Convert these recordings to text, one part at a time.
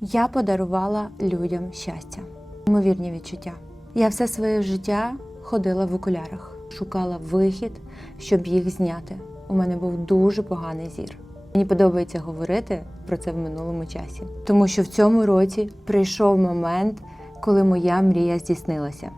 Я подарувала людям щастя, ймовірні відчуття. Я все своє життя ходила в окулярах, шукала вихід, щоб їх зняти. У мене був дуже поганий зір. Мені подобається говорити про це в минулому часі, тому що в цьому році прийшов момент, коли моя мрія здійснилася.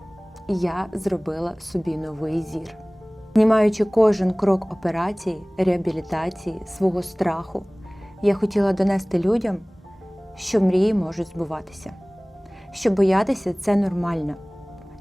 Я зробила собі новий зір. Знімаючи кожен крок операції, реабілітації, свого страху, я хотіла донести людям, що мрії можуть збуватися. Що боятися це нормально.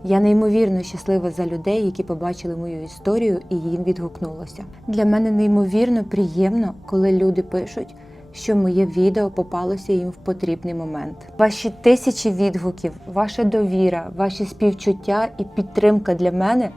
Я неймовірно щаслива за людей, які побачили мою історію і їм відгукнулося. Для мене неймовірно приємно, коли люди пишуть, що моє відео попалося їм в потрібний момент. Ваші тисячі відгуків, ваша довіра, ваші співчуття і підтримка для мене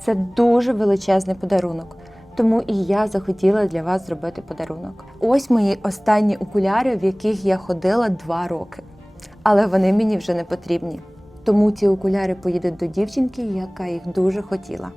це дуже величезний подарунок. Тому і я захотіла для вас зробити подарунок. Ось мої останні окуляри, в яких я ходила два роки. Але вони мені вже не потрібні. Тому ці окуляри поїдуть до дівчинки, яка їх дуже хотіла.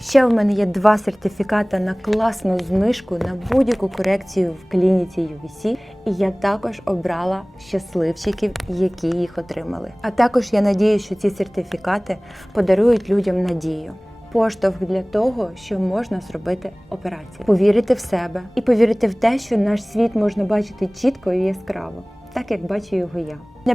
Ще в мене є два сертифікати на класну знижку на будь-яку корекцію в клініці UVC, і я також обрала щасливчиків, які їх отримали. А також я надію, що ці сертифікати подарують людям надію. Поштовх для того, що можна зробити операцію, повірити в себе і повірити в те, що наш світ можна бачити чітко і яскраво, так як бачу його я. Не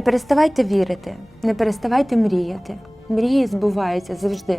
переставайте вірити, не переставайте мріяти. Мрії збуваються завжди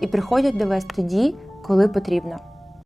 і приходять до вас тоді, коли потрібно.